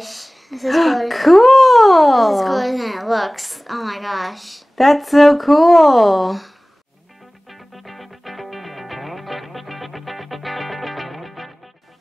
This is cooler. This is cool. cooler than it looks. Oh my gosh. That's so cool.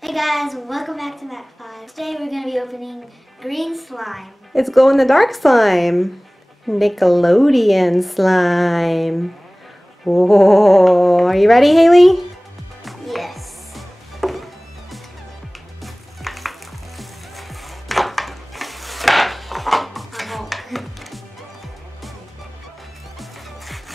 Hey guys, welcome back to Mac 5. Today we're going to be opening green slime. It's glow in the dark slime. Nickelodeon slime. Whoa. Are you ready, Haley?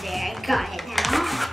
There, got it now.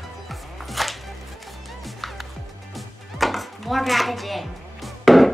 More packaging.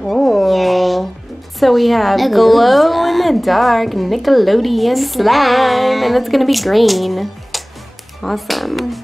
Oh. So we have Nickelodeon glow in the dark Nickelodeon slime, and it's gonna be green. Awesome.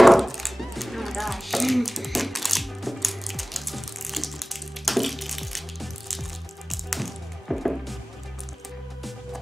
Oh my gosh.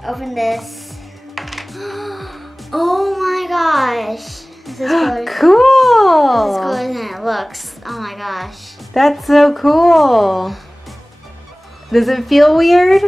Open this. Oh my gosh. This is cooler. This is cool. cooler than it looks. Oh my gosh. That's so cool. Does it feel weird?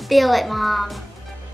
Feel it, Mom.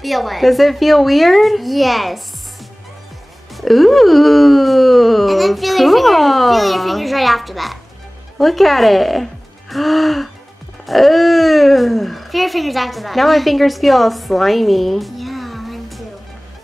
Feel it. Does it feel weird? yes. Ooh. And then feel cool. your fingers. Feel your fingers right after that. Look at it. Ooh. Feel your fingers after that. Now my fingers feel all slimy. Yeah.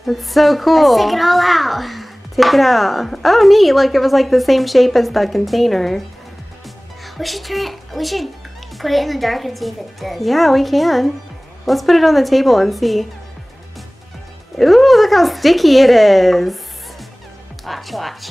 That's so cool. Let's take it all out. Take it out. Oh, neat. Like it was like the same shape as the container. We should turn it. We should put it in the dark and see if it does. Yeah, we can. Let's put it on the table and see. Ooh, look how sticky it is. Watch, watch.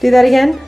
Do that again.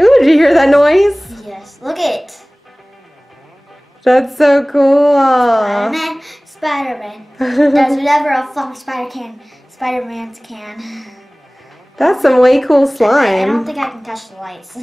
Ooh, did you hear that noise? Yes. Look it. That's so cool. Spider-Man, Spider-Man does whatever a fucking spider can. Spider-Man's can. That's some way cool I, I don't think I can touch the lights.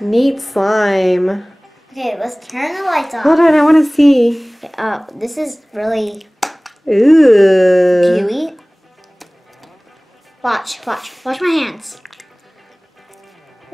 Neat slime. okay, let's turn the lights off. Hold on, I want to see. Uh, this is really Ooh. gooey. Watch, watch, watch my hands.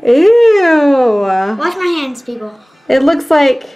Ew. Watch my hands, people. It looks like.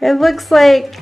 It looks like.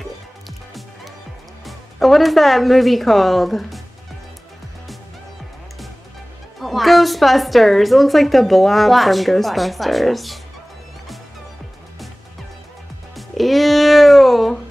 What is that movie called? Oh, watch. Ghostbusters. It looks like the blob Watch, from watch, watch, Ghostbusters. Ew.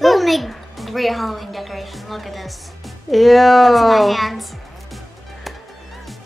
Will make great Halloween decoration. Look at this. Ew. That's my hands.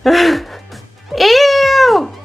Ew.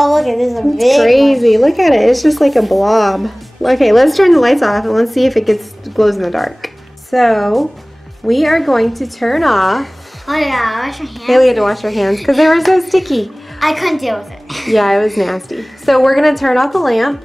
Oh, look at this. Is a It's big crazy. Look at it. It's just like a blob. Okay, let's turn the lights off and let's see if it gets glows in the dark. So, we are going to turn off. Oh yeah, wash my hands. Haley had to wash her hands because they were so sticky. I couldn't deal with it. Yeah, it was nasty. So we're gonna turn off the lamp.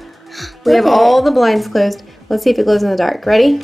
We have all the blinds closed. Let's see if it glows in the dark. Ready?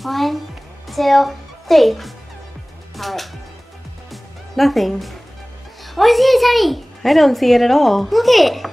One, two, three. All right. Nothing. Oh, what is he, Tony. I don't see it at all. Look at it.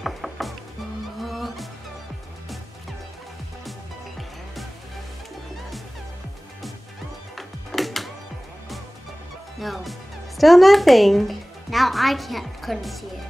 No. Still nothing. Now I can't. Couldn't see it.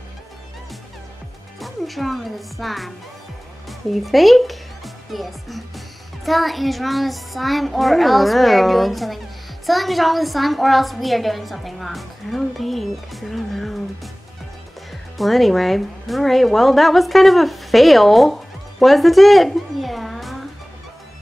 Something's wrong with the slime. You think? Yes. Something is wrong with the slime, or else we are doing something. Something is wrong with the slime, or else we are doing something wrong. I don't think. I don't know. Well, anyway. All right. Well, that was kind of a fail, wasn't it? Yeah.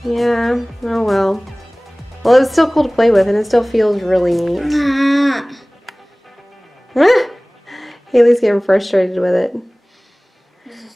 Yeah. Oh well. Well, it was still cool to play with, and it still feels really neat. Haley's getting frustrated with it.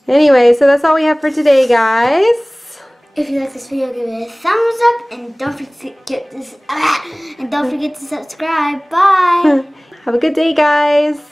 Anyway, so that's all we have for today, guys. If you like this video, give it a thumbs up and don't forget to get this and don't forget to subscribe. Bye. Have a good day, guys.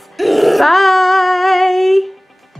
Bye.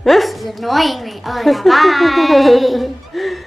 this is annoying me. Oh yeah, bye.